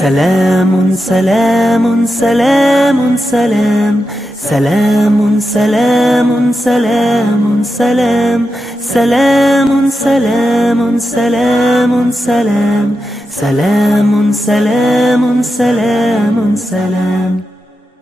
سلام سلام سلام سلام. سلام سلام سلام سلام. سلام سلام سلام سلام. سلام سلام سلام سلام.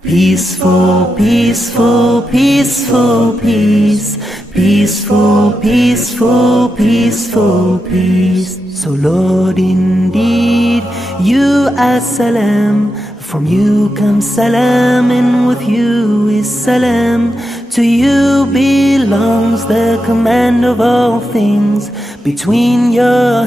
Peaceful, peaceful, peaceful, peace. Peaceful, peaceful, peaceful, peace. So, Lord, indeed, you are salam. From you comes salam, and with you is salam. To you belongs the command of all things. Between your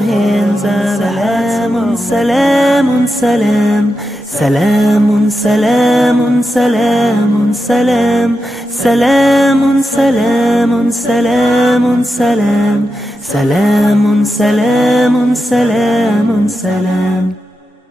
hands are salam, salam, salam. سلام سلام سلام سلام سلام سلام سلام سلام سلام سلام سلام سلام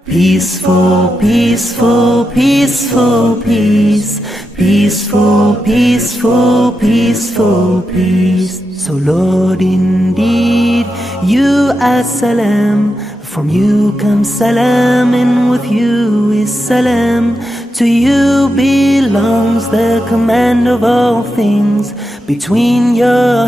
Peaceful, peaceful, peaceful, peace. Peaceful, peaceful, peaceful, peace. So, Lord, indeed, you are salam. From you comes salam, and with you is salam. To you belongs the command of all things. Between your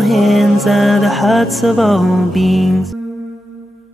hands are the hearts of all beings.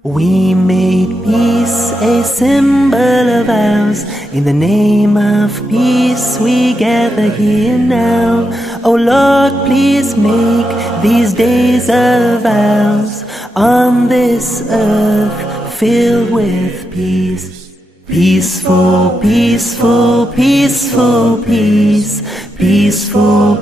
We made peace a symbol of ours. In the name of peace, we gather here now. Oh Lord, please make these days of ours on this earth filled with peace. Peaceful, peaceful, peaceful, peace. Peaceful,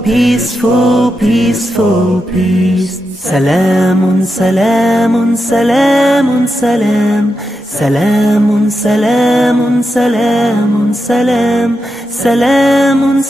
peaceful, peaceful, peace. سلام سلام سلام سلام سلام سلام سلام سلام سلام سلام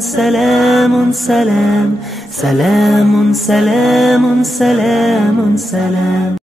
سلام سلام سلام سلام سلام سلام